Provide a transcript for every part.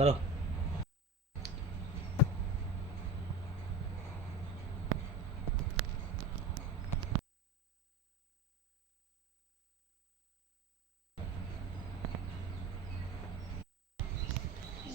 ধরো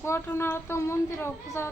ঘটনা তো মন্দিরে পূজা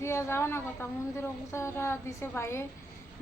দিয়া যাও না কথা। মন্দিরে পূজাটা দিছে বাইরে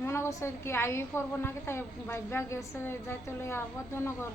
মনে করছে কি আই করব নাকি? তাই ভাইবা গেছে, যাইতে বদ্ধনগর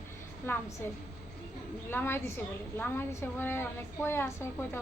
লামছে লামাই দিছে বলে। লামাই দিছে বলে অনেক কই আছে কইতে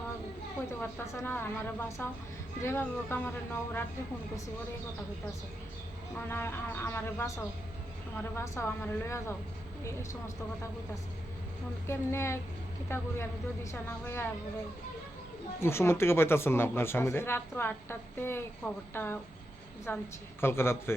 কইতে পারতেছে না আমার বাসাও যেভাবে হোক আমার নবরাত্রি ফোন করছি পরে এই কথা কইতেছে। মানে আমার বাসাও আমার বাসাও আমার লইয়া যাও এই সমস্ত কথা কইতাছে। কেমনে কিতা করি আমি তো দিশা না হইয়া কোন সময় থেকে পাইতেছেন না আপনার স্বামীরে? রাত্র আটটাতে খবরটা জানছি। কালকে রাত্রে?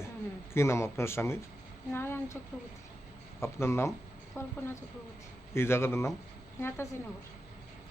কি নাম আপনার স্বামীর? নারায়ণ চক্রবর্তী। আপনার নাম? কল্পনা চক্রবর্তী। এই জায়গাটার নাম?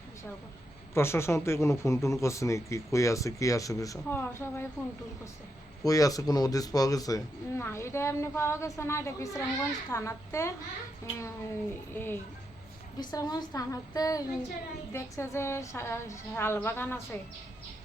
বিশালগড়। প্রশাসন থেকে কোনো ফোন টোন করছেনি কি কই আছে কি আসে বিষয়? হ সবাই ফোন টোন করছে। কই আছে কোনো উদ্দেশ্য পাওয়া গেছে? না এটা এমনি পাওয়া গেছে না এটা বিশ্রামগঞ্জ থানাতে এই বিশ্রামগঞ্জ থানাতে দেখছে যে শা- শালবাগান আছে।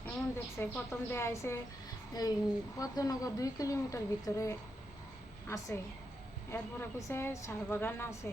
এমন দেখছে প্রথম দিয়ে আইছে এই পদ্মনগর দুই কিলোমিটার ভিতরে আছে। এরপরে কইছে শালবাগান আছে।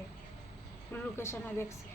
লোকেশনে দেখছে।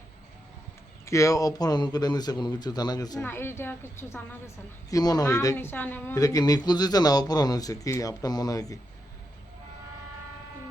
কে অপহরণ করে নিছে কোনো কিছু জানা গেছে? না এইটা কিছু জানা গেছে না। কি মনে হয়? এটা নাম কি- নিশান এমন এটা কি নিখোঁজ হয়েছে না অপহরণ হয়েছে? কি আপনার মনে হয় কি? কি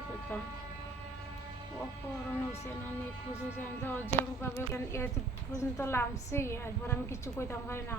করতাম? অপহরণ হয়েছে না তো যেভাবে এত পর্যন্ত লামছি এরপর আমি কিছু কইতাম পারি না।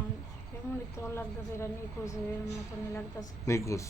এমনই তো লাগতেছে এটা নিখোঁজ এর মতনই লাগতেছে। নিখোঁজ?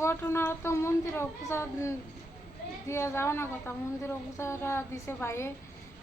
ঘটনা তো মন্দিরে পূজা দিয়া যাও না কথা। মন্দিরে পূজাটা দিছে বাইরে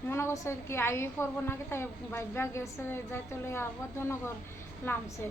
মনে করছে কি আই করব নাকি? তাই ভাইবা গেছে যাইতে বদ্ধনগর লামছে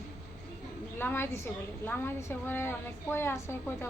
লামাই দিছে বলে। লামাই দিছে পরে অনেক কই আছে? কইতে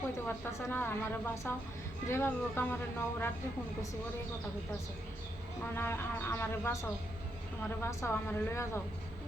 কইতে পারতেছে না? আমার বাসাও যেভাবে হোক আমার নবরাত্রি ফোন করছি পরে এই কথা কইতাছে। মানে আমার বাসাও আমার বাসাও আমার লইয়া যাও।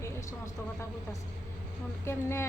এই সমস্ত কথা কইতাছে। কেমনে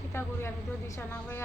কিতা করি? আমি তো দিশা না পরে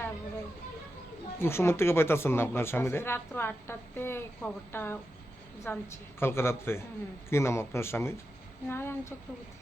কোন সময় থেকে পাইতেছেন না আপনার স্বামীরে? রাত্র আটটাতে খবরটা জানছি। কালকে রাত্রে? কি নাম আপনার স্বামীর? নারায়ণ চক্রবর্তী।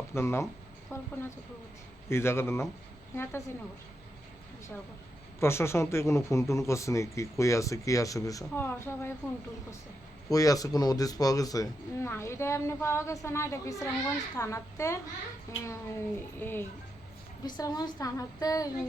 আপনার নাম? কল্পনা চক্রবর্তী। এই জায়গাটার নাম? নেতাজি নগর বিশালগড়। প্রশাসন থেকে কোনো ফোন টোন করছেনি কি কই আছে কি আসে বিষয়? হ সবাই ফোন টোন করছে। কই আছে কোনো উদ্দেশ্য পাওয়া গেছে? না এটা এমনি পাওয়া গেছে না এটা বিশ্রামগঞ্জ থানাতে এই বিশ্রামগঞ্জ থানাতে উম,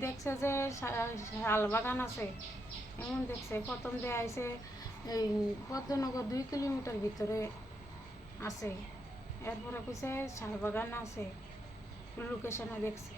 দেখছে যে শাল বাগান আছে। এমন দেখছে প্রথম দিয়ে আইছে এই পদ্মনগর দুই কিলোমিটার ভিতরে আছে। এরপরে কইছে শাল বাগান আছে। লোকেশনে দেখছে।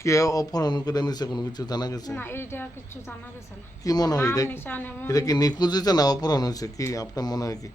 কে অপহরণ করে নিছে কোনো কিছু জানা গেছে? না এইটা কিছু জানা গেছে না। কি মনে হয় এটা নাম কি- নিশান এমন এটা কি নিখোঁজ হয়েছে না অপহরণ হয়েছে? কি আপনার মনে হয় কি?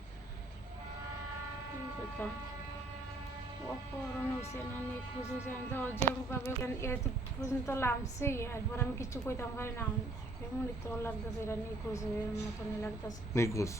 কি করতাম? অপহরণ হয়েছে না। নিখোঁজ হয়েছে আমি তো যেভাবে এত পর্যন্ত লামছি এরপর আমি কিছু কইতাম পারি না। এমনই তো লাগতেছে এটা নিখোঁজ এর মতনই লাগতেছে। নিখোঁজ।